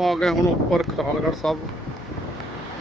ਆਪਾਂ ਆ ਗਏ ਹੁਣ ਉੱਪਰ ਖਟਾਲਗੜ੍ਹ ਸਾਹਿਬ।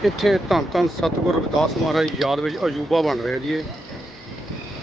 ਇੱਥੇ ਧੰਨ ਧੰਨ ਸਤਿਗੁਰ ਰਵਿਦਾਸ ਮਹਾਰਾਜ ਯਾਦ ਵਿੱਚ ਅਜੂਬਾ ਬਣ ਰਿਹਾ ਜੀ ਇਹ।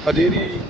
ਅਜੇ ਦੀ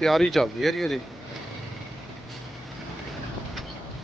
ਤਿਆਰੀ ਚੱਲਦੀ ਹੈ ਜੀ ਅਜੇ।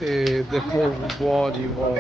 ਤੇ ਦੇਖੋ, ਵਾਹ ਜੀ ਵਾਹ,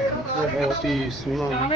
ਬਹੁਤ ਹੀ ਸੋਹਣਾ।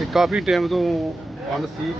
ਇਹ ਕਾਫੀ ਟਾਈਮ ਤੋਂ ਬੰਦ ਸੀ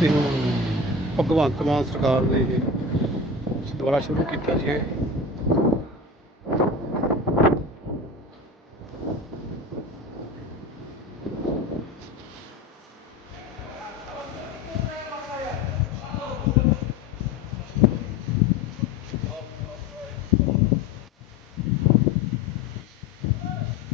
ਤੇ ਹੁਣ ਭਗਵੰਤ ਮਾਨ ਸਰਕਾਰ ਦੇ ਇਹ ਦੁਬਾਰਾ ਸ਼ੁਰੂ ਕੀਤਾ ਜੀ ਇਹ।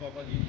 ਬਾਬਾ ਜੀ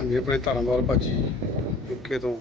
ਹਾਂਜੀ ਆਪਣੇ ਧਰਮਵਾਲ ਭਾਜੀ ਯੂਕੇ ਤੋਂ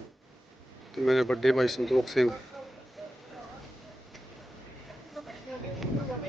ਤੇ ਮੇਰੇ ਵੱਡੇ ਭਾਈ ਸੰਤੋਖ ਸਿੰਘ।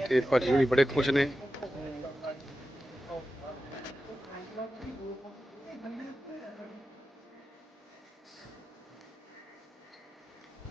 ਤੇ ਭਾਜੀ ਵੀ ਬੜੇ ਖੁਸ਼ ਨੇ।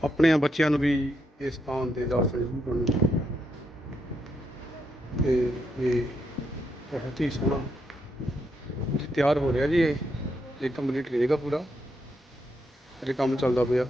ਆਪਣੇ ਬੱਚਿਆਂ ਨੂੰ ਵੀ ਇਸ ਸਥਾਨ ਦੇ ਦਰਸ਼ਨ ਜ਼ਰੂਰ ਤੇ ਇਹ ਬਹੁਤ ਹੀ ਸੋਹਣਾ ਤਿਆਰ ਹੋ ਰਿਹਾ ਜੀ ਇਹ। ਇਹ ਕੰਪਲੀਟ ਨਹੀਂ ਪੂਰਾ। ਇਹ ਕੰਮ ਚੱਲਦਾ ਪਿਆ।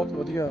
ਬਹੁਤ ਵਧੀਆ।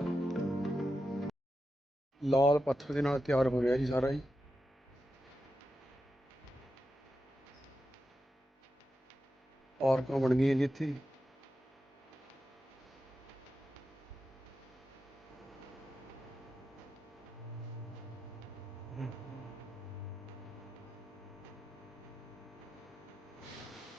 ਲਾਲ ਪੱਥਰ ਦੇ ਨਾਲ ਤਿਆਰ ਹੋ ਰਿਹਾ ਜੀ ਸਾਰਾ ਹੀ ਔਰਕਾਂ ਬਣ ਗਈਆਂ ਜੀ ਇੱਥੇ।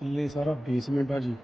ਥੱਲੇ ਸਾਰਾ ਬੇਸਮੈਂਟ ਆ ਜੀ।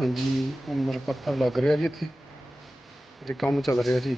ਹਾਂਜੀ, ਉਮਰ ਪੱਤਾ ਲੱਗ ਰਿਹਾ ਜੀ ਇੱਥੇ। ਇਹ ਕੰਮ ਚੱਲ ਰਿਹਾ ਜੀ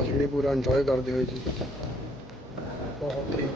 ਅੱਜ ਵੀ ਪੂਰਾ ਇੰਜੋਏ ਕਰਦੇ ਹੋਏ ਜੀ। ਬਹੁਤ ਹੀ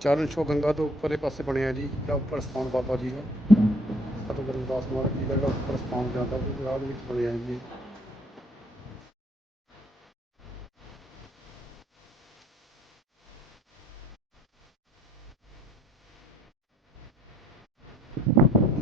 ਚਰਨ ਛੋ ਗੰਗਾ ਤੋਂ ਉੱਪਰਲੇ ਪਾਸੇ ਬਣਿਆ ਜੀ ਜਿਹੜਾ ਉੱਪਰ ਸਥਾਨ ਬਾਬਾ ਜੀ ਦਾ। ਸਤਿਗੁਰੂ ਰਵਿਦਾਸ ਮਹਾਰਾਜ ਜੀ ਦਾ ਉੱਪਰ ਸਥਾਨ ਜਾਂਦਾ ਉਹ ਰਾਹ ਦੇ ਵਿੱਚ ਬਣਿਆ ਜੀ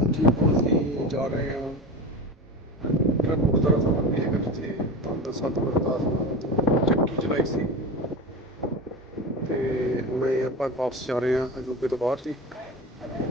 ਜੀ, ਹੁਣ ਅਸੀਂ ਜਾ ਰਹੇ ਹਾਂ ਜਿਹੜਾ ਗੁਰਦੁਆਰਾ ਸਾਹਿਬ ਅੱਗੇ ਹੈਗਾ, ਜਿੱਥੇ ਧੰਨ ਸਤਿਗੁਰੂ ਰਵਿਦਾਸ ਚੱਕੀ ਚਲਾਈ ਸੀ। ਤੇ ਹੁਣ ਆਪਾਂ ਵਾਪਸ ਜਾ ਰਹੇ ਹਾਂ ਅਜੂਬੇ ਤੋਂ ਬਾਹਰ ਜੀ।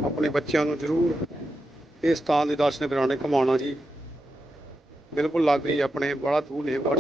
ਆਪਣੇ ਬੱਚਿਆਂ ਨੂੰ ਜ਼ਰੂਰ ਇਸ ਸਥਾਨ ਦੇ ਦਰਸ਼ਨ ਕਰਾਉਣੇ ਘੁਮਾਉਣਾ ਜੀ। ਬਿਲਕੁਲ ਲੱਗ ਗਈ ਆਪਣੇ, ਬੜਾ ਦੂਰ ਨਹੀਂ ਬਾਹਰ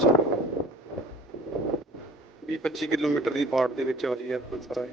ਵੀਹ 25 ਕਿਲੋਮੀਟਰ ਦੀ ਬਾੜ ਦੇ ਵਿੱਚ ਆ ਜੀ ਆਪਣਾ ਸਾਰਾ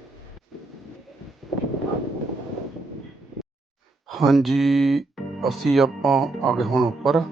ਹਾਂਜੀ, ਅਸੀਂ ਆਪਾਂ ਆ ਗਏ ਹੁਣ ਉੱਪਰ।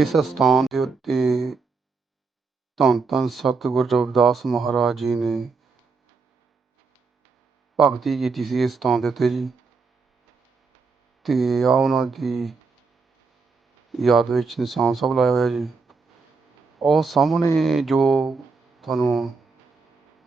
ਇਸ ਸਥਾਨ ਦੇ ਉੱਤੇ ਧੰਨ ਧੰਨ ਸਤਿਗੁਰੂ ਰਵਿਦਾਸ ਮਹਾਰਾਜ ਜੀ ਨੇ ਭਗਤੀ ਕੀਤੀ ਸੀ ਇਸ ਸਥਾਨ ਦੇ ਉੱਤੇ ਜੀ। ਤੇ ਆ ਉਹਨਾਂ ਦੀ ਯਾਦ ਵਿੱਚ ਨਿਸ਼ਾਨ ਸਾਹਿਬ ਲਾਇਆ ਹੋਇਆ ਜੀ। ਉਹ ਸਾਹਮਣੇ ਜੋ ਤੁਹਾਨੂੰ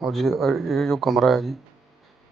ਅੱਜ ਇਹ ਜੋ ਕਮਰਾ ਹੈ ਜੀ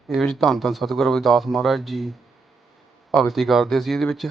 ਇਹਦੇ ਵਿੱਚ ਧੰਨ ਧੰਨ ਸਤਿਗੁਰੂ ਰਵਿਦਾਸ ਮਹਾਰਾਜ ਜੀ ਭਗਤੀ ਕਰਦੇ ਸੀ ਇਹਦੇ ਵਿੱਚ।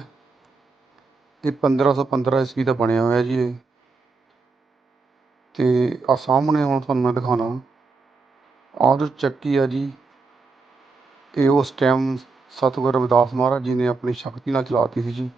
ਇਹ 1515 ਈਸਵੀ ਦਾ ਬਣਿਆ ਹੋਇਆ ਜੀ ਇਹ। ਤੇ ਆਹ ਸਾਹਮਣੇ ਹੁਣ ਤੁਹਾਨੂੰ ਮੈਂ ਦਿਖਾਉਣਾ। ਆਹ ਜੋ ਚੱਕੀ ਆ ਜੀ, ਇਹ ਉਸ ਟਾਈਮ ਸਤਿਗੁਰੂ ਰਵਿਦਾਸ ਮਹਾਰਾਜ ਜੀ ਨੇ ਆਪਣੀ ਸ਼ਕਤੀ ਨਾਲ ਚਲਾਤੀ ਸੀ ਜੀ।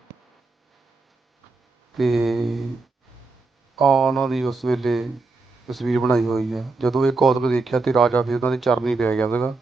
ਤੇ ਆ ਉਹਨਾਂ ਦੀ ਉਸ ਵੇਲੇ ਤਸਵੀਰ ਬਣਾਈ ਹੋਈ ਹੈ। ਜਦੋਂ ਇਹ ਕੌਤਕ ਦੇਖਿਆ ਤੇ ਰਾਜਾ ਫਿਰ ਉਹਨਾਂ ਦੇ ਚਰਨੀ ਪੈ ਗਿਆ ਸੀਗਾ।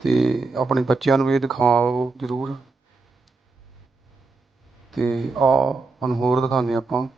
ਤੇ ਆਪਣੇ ਬੱਚਿਆਂ ਨੂੰ ਇਹ ਦਿਖਾਓ ਜ਼ਰੂਰ। ਤੇ ਆ ਹੁਣ ਹੋਰ ਦਿਖਾਉਂਦੇ ਆਪਾਂ।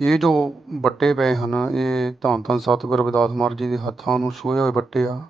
ਇਹ ਜੋ ਬੱਟੇ ਪਏ ਹਨ, ਇਹ ਧੰਨ ਧੰਨ ਸਤਿਗੁਰੂ ਰਵਿਦਾਸ ਮਹਾਰਾਜ ਜੀ ਦੇ ਹੱਥਾਂ ਨੂੰ ਛੂਹੇ ਹੋਏ ਬੱਟੇ ਆ।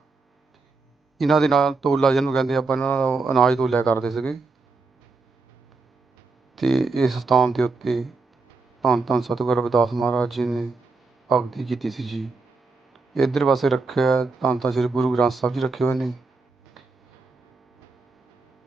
ਇਹਨਾਂ ਦੇ ਨਾਲ ਤੋਲਾ ਜਿਹਨੂੰ ਕਹਿੰਦੇ ਆਪਾਂ ਇਹਨਾਂ ਦਾ ਅਨਾਜ ਤੋਲਿਆ ਕਰਦੇ ਸੀਗੇ। ਅਤੇ ਇਸ ਸਥਾਨ ਦੇ ਉੱਤੇ ਧੰਨ ਧੰਨ ਸਤਿਗੁਰ ਰਵਿਦਾਸ ਮਹਾਰਾਜ ਜੀ ਨੇ ਭਗਤੀ ਕੀਤੀ ਸੀ ਜੀ। ਇੱਧਰ ਪਾਸੇ ਰੱਖਿਆ ਧੰਨ ਧੰਨ ਸ੍ਰੀ ਗੁਰੂ ਗ੍ਰੰਥ ਸਾਹਿਬ ਜੀ ਰੱਖੇ ਹੋਏ ਨੇ।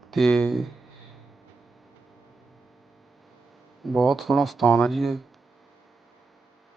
ਅਤੇ ਬਹੁਤ ਸੋਹਣਾ ਸਥਾਨ ਆ ਜੀ ਇਹ।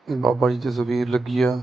ਇਹ ਬਾਬਾ ਜੀ ਦੀ ਤਸਵੀਰ ਲੱਗੀ ਆ।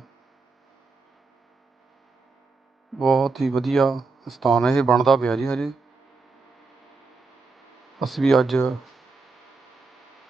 ਬਹੁਤ ਹੀ ਵਧੀਆ ਸਥਾਨ ਇਹ, ਬਣਦਾ ਪਿਆ ਜੀ ਹਜੇ। ਅਸੀਂ ਵੀ ਅੱਜ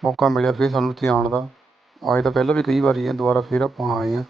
ਮੌਕਾ ਮਿਲਿਆ ਫਿਰ ਸਾਨੂੰ ਇੱਥੇ ਆਉਣ ਦਾ। ਆਏ ਤਾਂ ਪਹਿਲਾਂ ਵੀ ਕਈ ਵਾਰੀ ਆ, ਦੁਬਾਰਾ ਫਿਰ ਆਪਾਂ ਆਏ ਹਾਂ।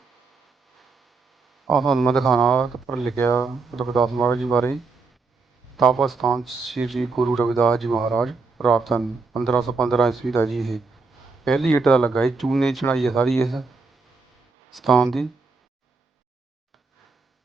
ਆਹ ਤੁਹਾਨੂੰ ਮੈਂ ਦਿਖਾਉਣਾ ਉੱਪਰ ਲਿਖਿਆ ਰਵਿਦਾਸ ਮਹਾਰਾਜ ਜੀ ਬਾਰੇ। ਤਾਪਾ ਸਥਾਨ ਸ੍ਰੀ ਗੁਰੂ ਰਵਿਦਾਸ ਜੀ ਮਹਾਰਾਜ ਪ੍ਰਾਪਤਨ 1515 ਈਸਵੀ ਦਾ ਜੀ ਇਹ। ਪਹਿਲੀ ਇੱਟ ਦਾ ਲੱਗਾ ਇਹ ਚੂਨੇ ਦੀ ਚੜਾਈ ਹੈ ਸਾਰੀ ਇਸ ਸਥਾਨ ਦੀ।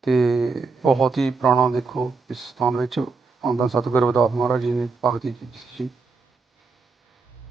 ਤੇ ਬਹੁਤ ਹੀ ਪੁਰਾਣਾ ਦੇਖੋ, ਇਸ ਸਥਾਨ ਵਿੱਚ ਆਉਂਦਾ ਸਤਿਗੁਰ ਰਵਿਦਾਸ ਮਹਾਰਾਜ ਜੀ ਨੇ ਭਗਤੀ ਕੀਤੀ ਸੀ।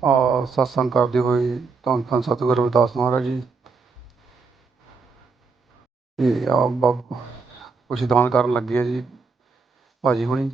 ਆ ਸਤਸੰਗ ਕਰਦੇ ਹੋਏ ਧੰਨ ਧੰਨ ਸਤਿਗੁਰ ਰਵਿਦਾਸ ਮਹਾਰਾਜ ਜੀ। ਤੇ ਆ ਬਾਬ ਕੁਛ ਦਾਨ ਕਰਨ ਲੱਗੇ ਆ ਜੀ, ਭਾਜੀ ਹੁਣੀ।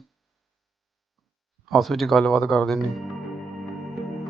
ਆਪਸ ਵਿੱਚ ਗੱਲਬਾਤ ਕਰਦੇ ਨੇ।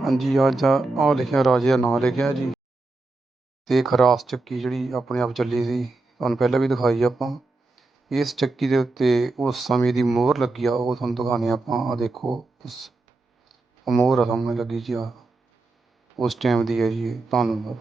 ਹਾਂਜੀ ਅੱਜ ਆ ਲਿਖਿਆ, ਰਾਜੇ ਦਾ ਨਾਂ ਲਿਖਿਆ ਜੀ। ਤੇ ਖਰਾਸ ਚੱਕੀ ਜਿਹੜੀ ਆਪਣੇ ਆਪ ਚੱਲੀ ਸੀ, ਤੁਹਾਨੂੰ ਪਹਿਲਾਂ ਵੀ ਦਿਖਾਈ ਆਪਾਂ। ਇਸ ਚੱਕੀ ਦੇ ਉੱਤੇ ਉਸ ਸਮੇਂ ਦੀ ਮੋਹਰ ਲੱਗੀ ਆ। ਉਹ ਤੁਹਾਨੂੰ ਦਿਖਾਉਂਦੇ ਹਾਂ ਆਪਾਂ। ਆਹ ਦੇਖੋ, ਉਸ ਮੋਹਰ ਆ ਸਾਹਮਣੇ ਲੱਗੀ ਜੀ ਆ ਉਸ ਟਾਈਮ ਦੀ ਹੈ ਜੀ ਇਹ। ਧੰਨਵਾਦ।